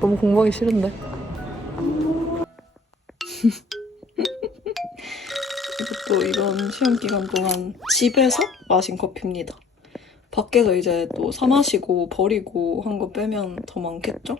너무 공부하기 싫은데. 이것도 이번 시험 기간 동안 집에서 마신 커피입니다. 밖에서 이제 또 사 마시고 버리고 한 거 빼면 더 많겠죠?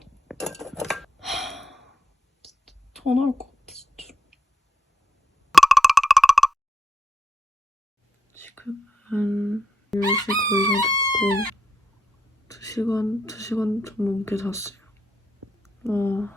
하, 진짜 전화 올것 같아, 진짜. 지금은 10시 거의 다 됐고 2시간, 2시간 좀 넘게 잤어요. 어,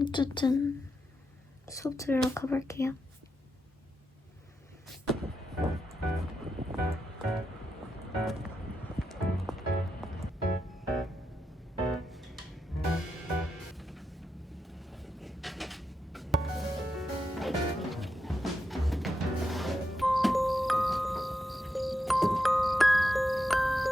어쨌든 수업 들으러 가볼게요.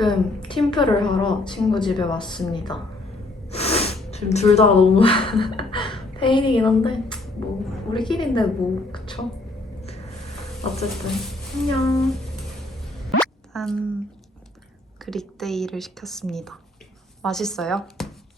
지금 팀플을 하러 친구 집에 왔습니다. 지금 둘 다 너무 페인이긴 한데 뭐 우리끼리인데 뭐 그쵸? 어쨌든 안녕. 짠 그릭데이를 시켰습니다. 맛있어요?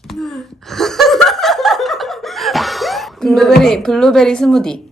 블루베리 블루베리 스무디.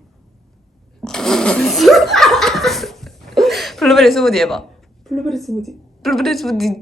블루베리 스무디 해봐. 블루베리 스무디 블루베리 스무디.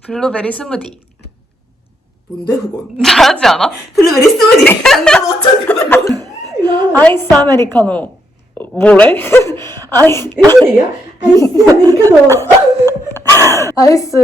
블루베리 스무디. 뭔데 그건? 잘하지 않아? 블루베리 스무디 완전 어쩜 아이스 아메리카노. 뭐래? 아이, 일본이야? 아이스 아메리카노 아이스.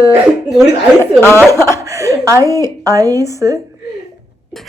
우리 아이스 아, 아이, 아이스?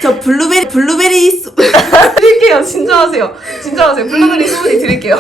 저 블루베리 블루베리 스 드릴게요. 진정하세요. 진정하세요. 블루베리 스무디 드릴게요.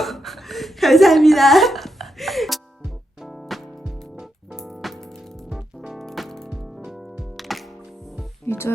감사합니다 이제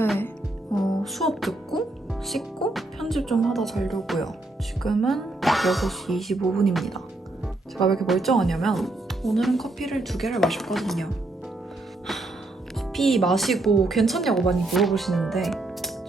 어, 수업 듣고 씻고 편집 좀 하다 자려고요. 지금은 6시 25분입니다. 제가 왜 이렇게 멀쩡하냐면 오늘은 커피를 두 개를 마셨거든요. 하, 커피 마시고 괜찮냐고 많이 물어보시는데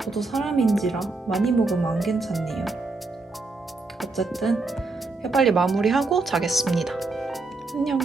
저도 사람인지라 많이 먹으면 안 괜찮네요. 어쨌든 빨리 마무리하고 자겠습니다. 안녕.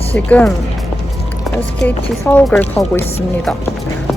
지금 SKT 사옥을 가고 있습니다.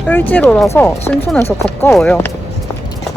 을지로라서 신촌에서 가까워요.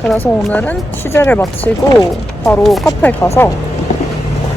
그래서 오늘은 취재를 마치고 바로 카페 가서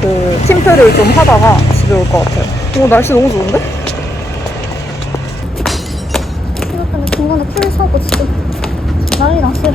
그 팀플을 좀 하다가 집에 올 것 같아요. 오 날씨 너무 좋은데? 생각하면 중간에 풀 사고 지금 난리 났어요.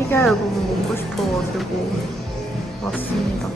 이게 너무 먹고 싶어가지고 왔습니다.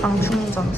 장충전.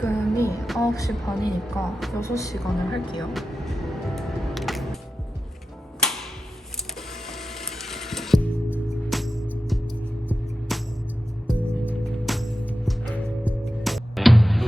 지금이 9시 반이니까 6시간을 할게요.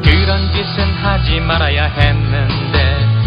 그런 짓은 하지 말아야 했는데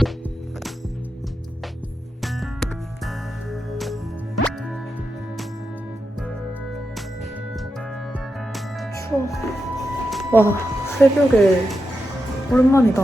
추워. 와, 새벽에 오랜만이다.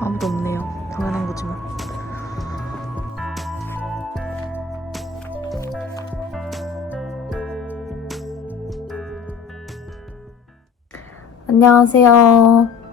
아무도 없네요. 당연한 거지만. 안녕하세요.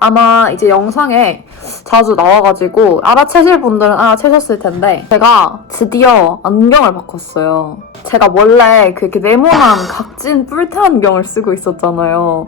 아마 이제 영상에 자주 나와가지고 알아채실 분들은 알아채셨을 텐데 제가 드디어 안경을 바꿨어요. 제가 원래 그렇게 네모난 각진 뿔테 안경을 쓰고 있었잖아요.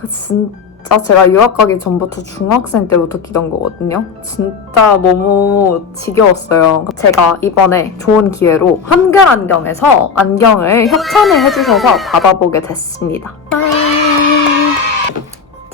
그 진짜 제가 유학 가기 전부터 중학생 때부터 끼던 거거든요. 진짜 너무 지겨웠어요. 제가 이번에 좋은 기회로 한글 안경에서 안경을 협찬을 해주셔서 받아보게 됐습니다.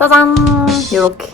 짠! 짜잔! 이렇게.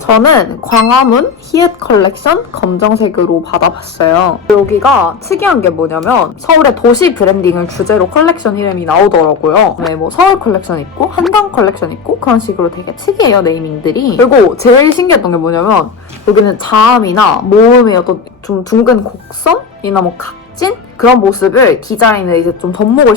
저는 광화문 히읗 컬렉션 검정색으로 받아봤어요. 여기가 특이한 게 뭐냐면 서울의 도시 브랜딩을 주제로 컬렉션 이름이 나오더라고요. 네, 뭐 서울 컬렉션 있고 한강 컬렉션 있고 그런 식으로 되게 특이해요 네이밍들이. 그리고 제일 신기했던 게 뭐냐면 여기는 자음이나 모음의 어떤 좀 둥근 곡선이나 뭐 각진 그런 모습을 디자인을 이제 좀 접목을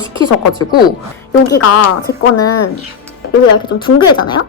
시키셔가지고 여기가 제 거는 여기가 이렇게 좀 둥글잖아요?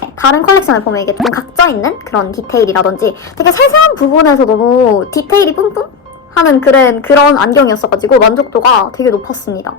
네, 다른 컬렉션을 보면 이게 좀 각져 있는 그런 디테일이라든지 되게 세세한 부분에서 너무 디테일이 뿜뿜 하는 그런 그런 안경이었어가지고 만족도가 되게 높았습니다.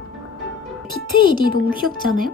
디테일이 너무 귀엽지 않아요?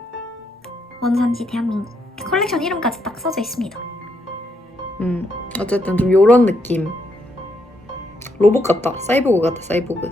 원산지 대한민국 컬렉션 이름까지 딱 써져 있습니다. 음, 어쨌든 좀 요런 느낌. 로봇 같다. 사이보그 같다, 사이보그.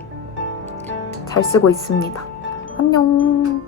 잘 쓰고 있습니다. 안녕.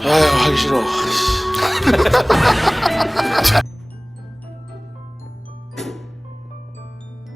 아유 하기 싫어.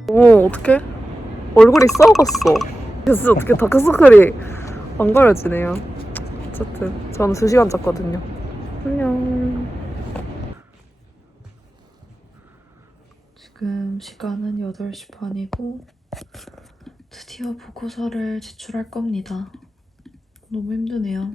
어머, 어떡해? 얼굴이 썩었어. 그래서 어떻게 다크서클이 안 가려지네요. 어쨌든, 저는 2시간 잤거든요. 안녕. 지금 시간은 8시 반이고, 드디어 보고서를 제출할 겁니다. 너무 힘드네요.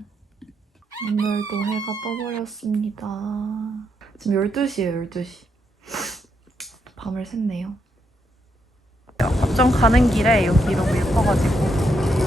오늘도 해가 떠버렸습니다. 지금 12시에요, 12시. 밤을 샜네요. 좀 가는 길에 여기 너무 예뻐가지고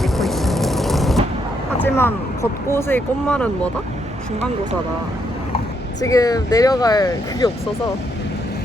찍고 있습니다. 하지만 벚꽃의 꽃말은 뭐다? 중간고사다. 지금 내려갈 그게 없어서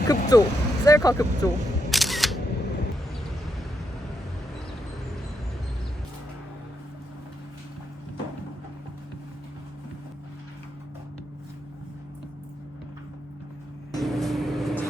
급조, 셀카 급조.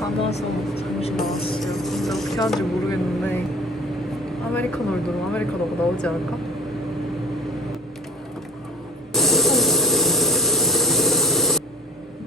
받아서 잠시 나왔어요. 근데 어떻게 하는지 모르겠는데 아메리카노를 누르면 아메리카노가 나오지 않을까?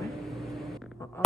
왜? 아, 아.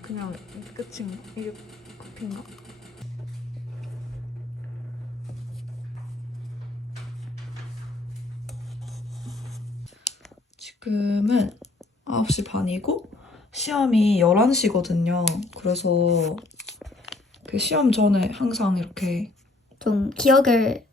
그냥 끝인가? 이게 커피인가? 지금은 9시 반이고 시험이 11시거든요. 그래서 그 시험 전에 항상 이렇게 좀 기억을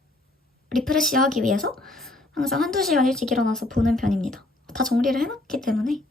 리프레시하기 위해서 항상 한두 시간 일찍 일어나서 보는 편입니다. 다 정리를 해놨기 때문에.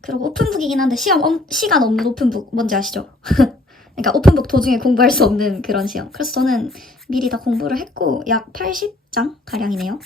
그리고 오픈북이긴 한데 시험 엄- 시간 없는 오픈북 뭔지 아시죠? 그러니까 오픈북 도중에 공부할 수 없는 그런 시험. 그래서 저는 미리 다 공부를 했고 약 80장 가량이네요.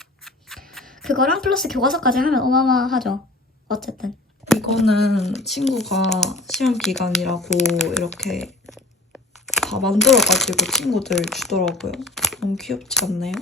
그거랑 플러스 교과서까지 하면 어마어마하죠. 어쨌든. 이거는 친구가 시험 기간이라고 이렇게 다 만들어가지고 친구들 주더라고요. 너무 귀엽지 않나요?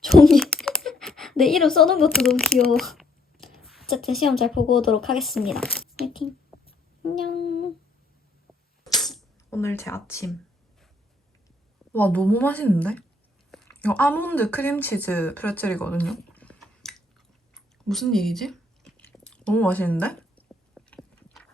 종이 내 이름 써놓은 것도 너무 귀여워. 어쨌든 시험 잘 보고 오도록 하겠습니다. 화이팅. 안녕. 오늘 제 아침. 와, 너무 맛있는데? 이거 아몬드 크림치즈 프레첼이거든요. 무슨 일이지? 너무 맛있는데?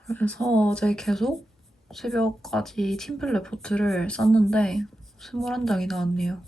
그래서 어제 계속 새벽까지 팀플 레포트를 썼는데 21장이 나왔네요.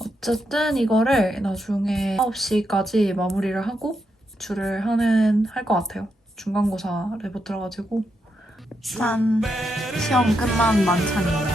어쨌든 이거를 나중에 9시까지 마무리를 하고 줄을 하는 할 것 같아요. 중간고사 레포트라 가지고 짠 시험 끝난 만찬이에요.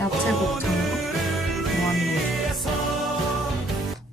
야채 곱창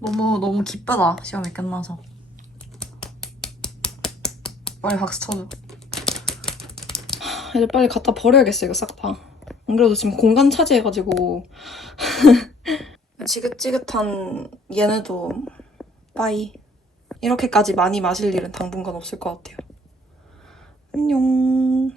너무 너무 기쁘다 시험이 끝나서 빨리 박수 쳐줘. 애들 빨리 갖다 버려야겠어 이거 싹 다. 안 그래도 지금 공간 차지해가지고 지긋지긋한 얘네도 빠이 이렇게까지 많이 마실 일은 당분간 없을 것 같아요. 안녕.